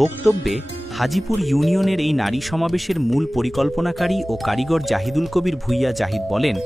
বক্তব্যে হাজিপুর ইউনিয়নের এই নারী সমাবেশের মূল পরিকল্পনাকারী ও কারিগর জাহিদুল কবির ভুইয়া জাহিদ বলেন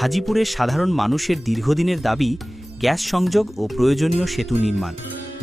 হাজিপুরের সাধারণ মানুষের দীর্ঘদিনের দাবি গ্যাস সংযোগ ও প্রয়োজনীয় সেতু নির্মাণ।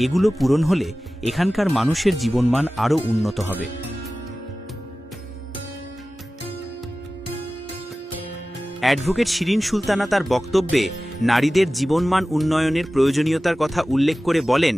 এগুলো পূরণ হলে এখানকার মানুষের জীবনমান আরও উন্নত হবে। অ্যাডভোকেট শিরিন সুলতানা তার বক্তব্যে, নারীদের জীবনমান উন্নয়নের প্রয়োজনীয়তার কথা উল্লেখ করে বলেন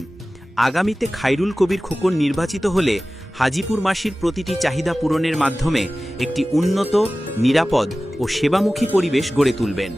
আগামীতে খাইরুল কবির খোকন নির্বাচিত হলে হাজিপুর মাসির প্রতিটি চাহিদা পূরণের মাধ্যমে একটি উন্নত, নিরাপদ ও সেবামুখী পরিবেশ গড়ে তুলবেন।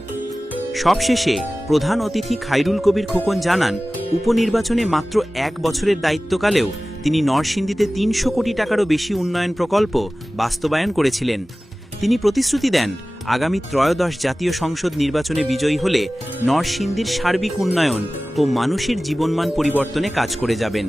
সবশেষে প্রধান অতিথি খাইরুল কবির খোকন জানান, উপনির্বাচনে মাত্র এক বছরের দায়িত্বকালেও তিনি নরসিংদীতে তিনশো কোটি টাকারও বেশি উন্নয়ন প্রকল্প বাস্তবায়ন করেছিলেন। তিনি প্রতিশ্রুতি দেন আগামী ত্রয়োদশ জাতীয় সংসদ নির্বাচনে বিজয়ী হলে নরসিংদীর সার্বিক উন্নয়ন ও মানুষের জীবনমান পরিবর্তনে কাজ করে যাবেন।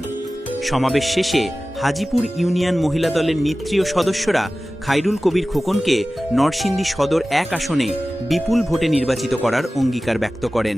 সমাবেশ শেষে হাজিপুর ইউনিয়ন মহিলা দলের নেত্রী ও সদস্যরা খাইরুল কবির খোকনকে নরসিংদী সদর এক আসনে বিপুল ভোটে নির্বাচিত করার অঙ্গীকার ব্যক্ত করেন।